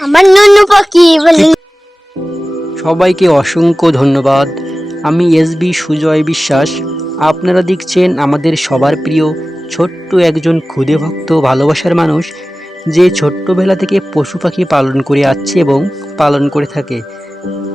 আমার পাখি সবাইকে অসংখ্য ধন্যবাদ। আমি এসবি সুজয় বিশ্বাস। আপনারা দেখছেন আমাদের সবার প্রিয় ছোট্ট একজন ক্ষুদে ভক্ত, ভালোবাসার মানুষ, যে ছোট্টবেলা থেকে পশু পাখি পালন করে আসছে এবং পালন করে থাকে।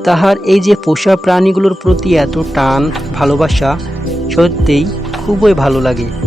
তাহার এই যে পোষা প্রাণীগুলোর প্রতি এত টান ভালোবাসা, সত্যিই খুবই ভালো লাগে।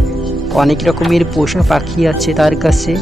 অনেক রকমের পোষা পাখি আছে তার কাছে।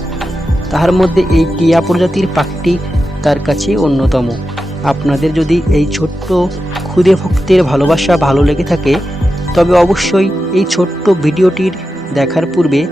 তাহার মধ্যে এই টিয়া প্রজাতির পাখিটি তার কাছে অন্যতম। আপনাদের যদি এই ছোট্ট ক্ষুদে ভক্তের ভালোবাসা ভালো লেগে থাকে, তবে অবশ্যই এই ছোট্ট ভিডিওটির দেখার পূর্বে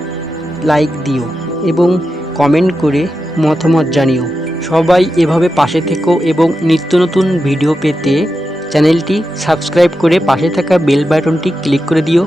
লাইক দিও এবং কমেন্ট করে মতামত জানিও। সবাই এভাবে পাশে থেকো এবং নিত্য নতুন ভিডিও পেতে চ্যানেলটি সাবস্ক্রাইব করে পাশে থাকা বেল বাটনটি ক্লিক করে দিও।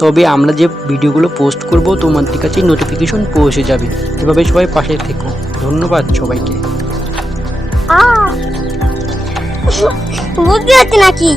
তবে আমরা যে ভিডিওগুলো পোস্ট করব তোমাদের কাছে নোটিফিকেশন পৌঁছে যাবে। এভাবে সবাই পাশে থেকো। ধন্যবাদ সবাইকে। পারছি নাকি?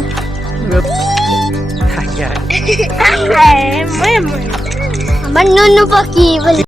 আমার নন্য পাখি বলে।